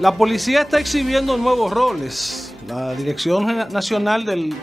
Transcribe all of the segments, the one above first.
La policía está exhibiendo nuevos roles. La Dirección Nacional del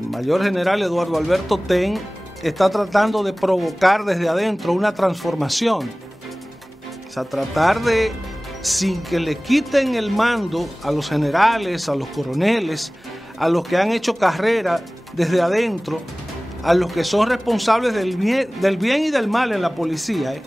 Mayor General Eduardo Alberto Ten está tratando de provocar desde adentro una transformación. O sea, tratar de, sin que le quiten el mando a los generales, a los coroneles, a los que han hecho carrera desde adentro, a los que son responsables del bien, y del mal en la policía. ¿eh?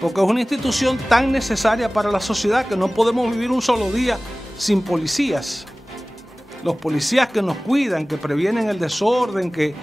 Porque es una institución tan necesaria para la sociedad que no podemos vivir un solo día sin policías. Los policías que nos cuidan, que previenen el desorden, que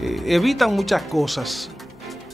eh, evitan muchas cosas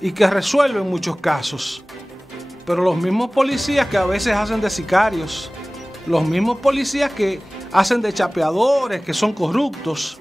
y que resuelven muchos casos. Pero los mismos policías que a veces hacen de sicarios, los mismos policías que hacen de chapeadores, que son corruptos,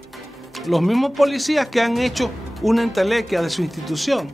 los mismos policías que han hecho una entelequia de su institución.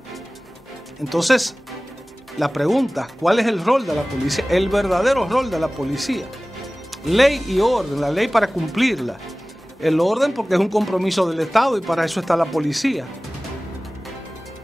Entonces, la pregunta, ¿cuál es el rol de la policía? El verdadero rol de la policía. Ley y orden, la ley para cumplirla. El orden porque es un compromiso del Estado y para eso está la policía.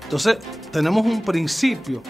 Entonces, tenemos un principio.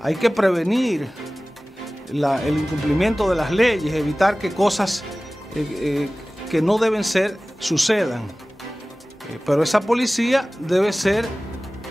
Hay que prevenir el incumplimiento de las leyes, evitar que cosas eh, eh, que no deben ser sucedan. Eh, pero esa policía debe ser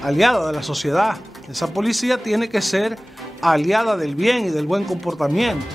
aliada de la sociedad. Esa policía tiene que ser aliada del bien y del buen comportamiento.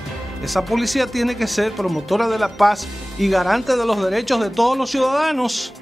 Esa policía tiene que ser promotora de la paz y garante de los derechos de todos los ciudadanos.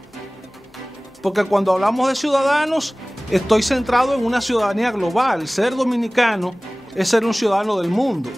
Porque cuando hablamos de ciudadanos, estoy centrado en una ciudadanía global. Ser dominicano es ser un ciudadano del mundo.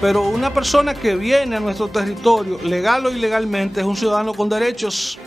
Pero una persona que viene a nuestro territorio, legal o ilegalmente, es un ciudadano con derechos.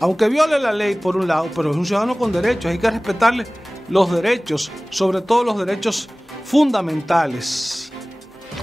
Aunque viole la ley por un lado, pero es un ciudadano con derechos. Hay que respetarle los derechos, sobre todo los derechos fundamentales.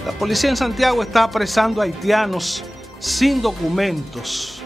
La policía en Santiago está apresando a haitianos sin documentos.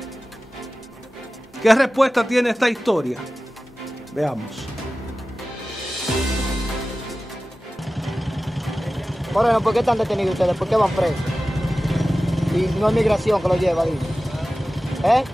¿Qué respuesta tiene esta historia? Veamos. Moreno, ¿por qué están detenidos ustedes? ¿Por qué van presos? Y no es migración que lo lleva, dice. ¿Eh?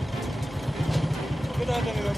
¿Por qué están detenidos,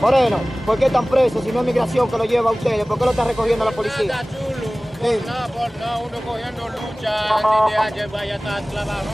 Moreno, ¿por qué están presos si no es migración que lo lleva a ustedes? ¿Por qué lo está recogiendo la policía? chulo. Sí. No, por no, uno cogiendo lucha, que vaya a estar trabajando.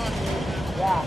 Ya.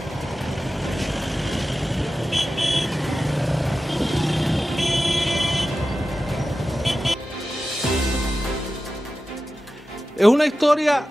Es una historia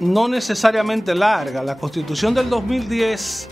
no necesariamente larga. La constitución del 2010,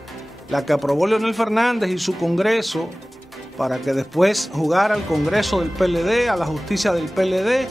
la que aprobó Leonel Fernández y su Congreso, para que después jugara al Congreso del PLD, a la justicia del PLD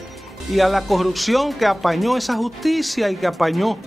y a la corrupción que apañó esa justicia y que apañó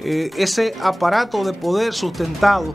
eh, ese aparato de poder sustentado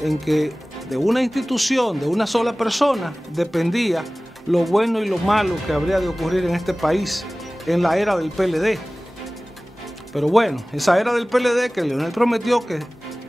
en que de una institución, de una sola persona, dependía lo bueno y lo malo que habría de ocurrir en este país en la era del PLD. Pero bueno, esa era del PLD que Leonel prometió que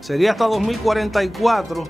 sería hasta 2044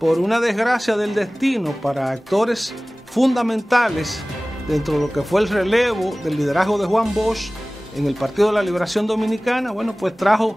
por una desgracia del destino para actores fundamentales dentro de lo que fue el relevo del liderazgo de Juan Bosch en el Partido de la Liberación Dominicana, bueno, pues trajo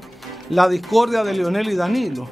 la discordia de Leonel y Danilo.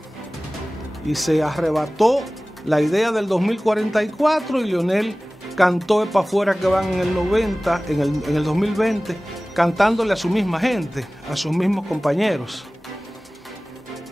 Y se arrebató la idea del 2044 y Leonel cantó para afuera que van en el 90, en el, en el 2020, cantándole a su misma gente, a sus mismos compañeros.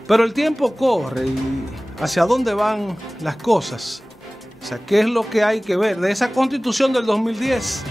Pero el tiempo corre y hacia dónde van las cosas. O sea, ¿qué es lo que hay que ver de esa constitución del 2010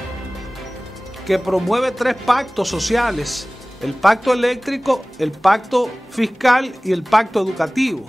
que promueve tres pactos sociales? El pacto eléctrico, el pacto fiscal y el pacto educativo.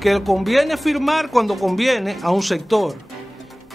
Que conviene firmar cuando conviene a un sector.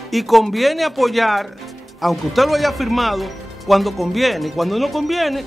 Y conviene apoyar, aunque usted lo haya firmado, cuando conviene. Cuando no conviene,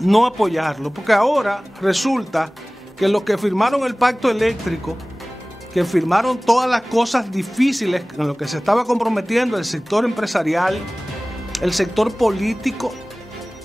no apoyarlo. Porque ahora resulta que los que firmaron el pacto eléctrico, que firmaron todas las cosas difíciles en lo que se estaba comprometiendo el sector empresarial, el sector político,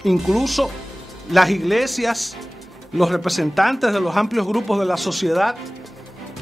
incluso las iglesias, los representantes de los amplios grupos de la sociedad,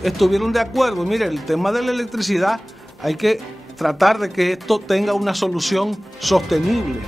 estuvieron de acuerdo. Mire, el tema de la electricidad hay que tratar de que esto tenga una solución sostenible.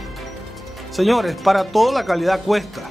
Señores, para todo la calidad cuesta.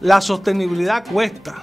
La sostenibilidad cuesta.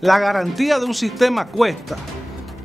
La garantía de un sistema cuesta.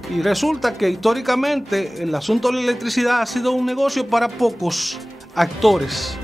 Y resulta que históricamente el asunto de la electricidad ha sido un negocio para pocos actores.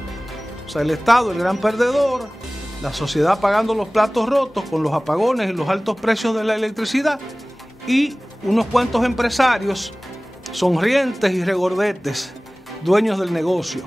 O sea, el Estado, el gran perdedor, la sociedad pagando los platos rotos con los apagones y los altos precios de la electricidad y unos cuantos empresarios sonrientes y regordetes, dueños del negocio.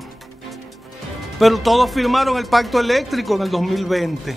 Pero todos firmaron el pacto eléctrico en el 2020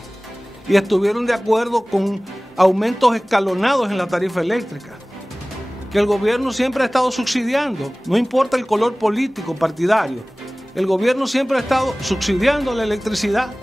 y estuvieron de acuerdo con aumentos escalonados en la tarifa eléctrica, que el gobierno siempre ha estado subsidiando, no importa el color político partidario, el gobierno siempre ha estado subsidiando la electricidad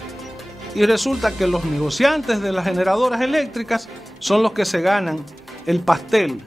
y resulta que los negociantes de las generadoras eléctricas son los que se ganan el pastel.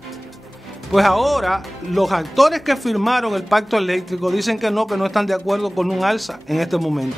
Pues ahora los actores que firmaron el pacto eléctrico dicen que no, que no están de acuerdo con un alza en este momento.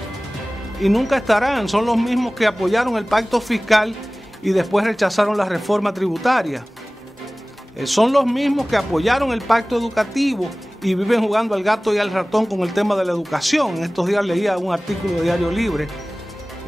Y nunca estarán, son los mismos que apoyaron el pacto fiscal y después rechazaron la reforma tributaria. Eh, son los mismos que apoyaron el pacto educativo y viven jugando al gato y al ratón con el tema de la educación. En estos días leía un artículo de Diario Libre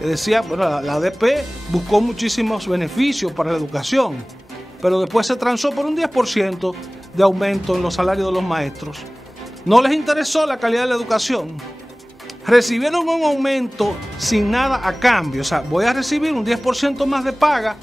decía, bueno, la, ADP buscó muchísimos beneficios para la educación, pero después se transó por un 10% de aumento en los salarios de los maestros. No les interesó la calidad de la educación. Recibieron un aumento sin nada a cambio. O sea, voy a recibir un 10% más de paga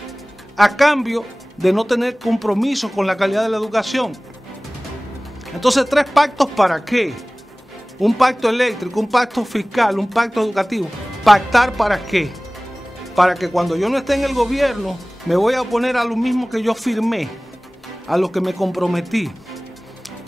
a cambio de no tener compromiso con la calidad de la educación. Entonces, tres pactos para qué? Un pacto eléctrico, un pacto fiscal, un pacto educativo. ¿Pactar para qué? Para que cuando yo no esté en el gobierno me voy a oponer a lo mismo que yo firmé, a lo que me comprometí.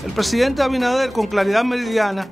El presidente Abinader con claridad meridiana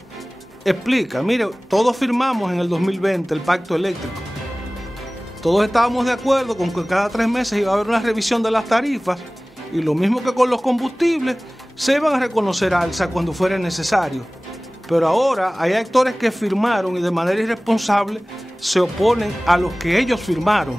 explica, mire, todos firmamos en el 2020 el pacto eléctrico. Todos estábamos de acuerdo con que cada tres meses iba a haber una revisión de las tarifas y lo mismo que con los combustibles, se iban a reconocer alza cuando fuera necesario. Pero ahora hay actores que firmaron y de manera irresponsable se oponen a los que ellos firmaron.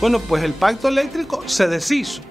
Bueno, pues el pacto eléctrico se deshizo.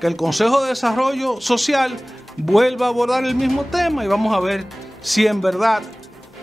Que el Consejo de Desarrollo Social vuelva a abordar el mismo tema y vamos a ver si en verdad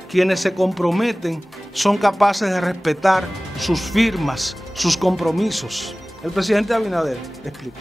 quienes se comprometen son capaces de respetar sus firmas, sus compromisos. El presidente Abinader explica.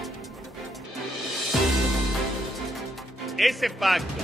Ese pacto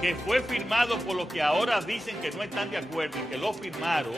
que fue firmado por los que ahora dicen que no están de acuerdo y que lo firmaron,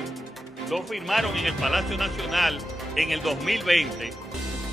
lo firmaron en el Palacio Nacional en el 2020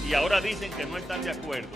y ahora dicen que no están de acuerdo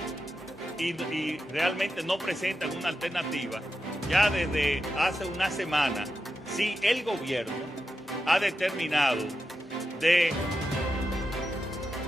y, realmente no presentan una alternativa, ya desde hace una semana, si el gobierno ha determinado de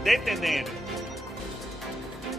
detener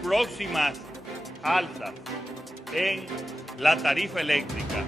próximas alzas en la tarifa eléctrica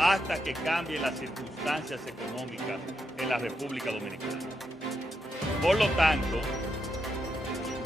hasta que cambien las circunstancias económicas en la República Dominicana. Por lo tanto,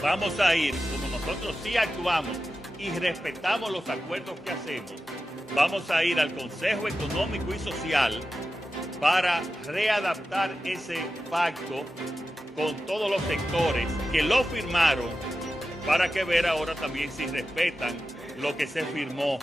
vamos a ir, como nosotros sí actuamos y respetamos los acuerdos que hacemos, vamos a ir al Consejo Económico y Social para readaptar ese pacto con todos los sectores que lo firmaron para que ver ahora también si respetan lo que se firmó